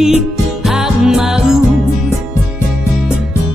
의식한 마음.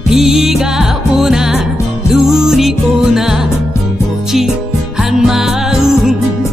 비가 오나 눈이 오나 오직 한 마음.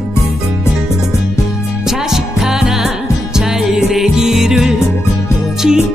자식 하나 잘 되기를 오직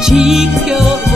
Chico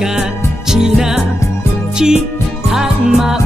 がちな時半まう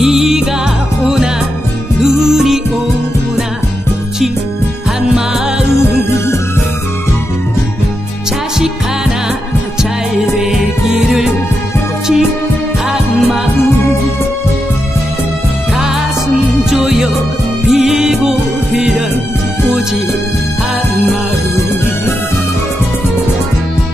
いがおなぬりを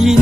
違う」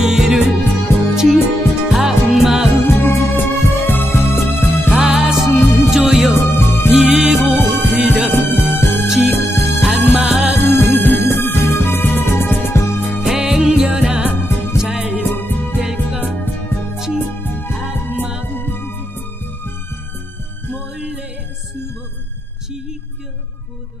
不我的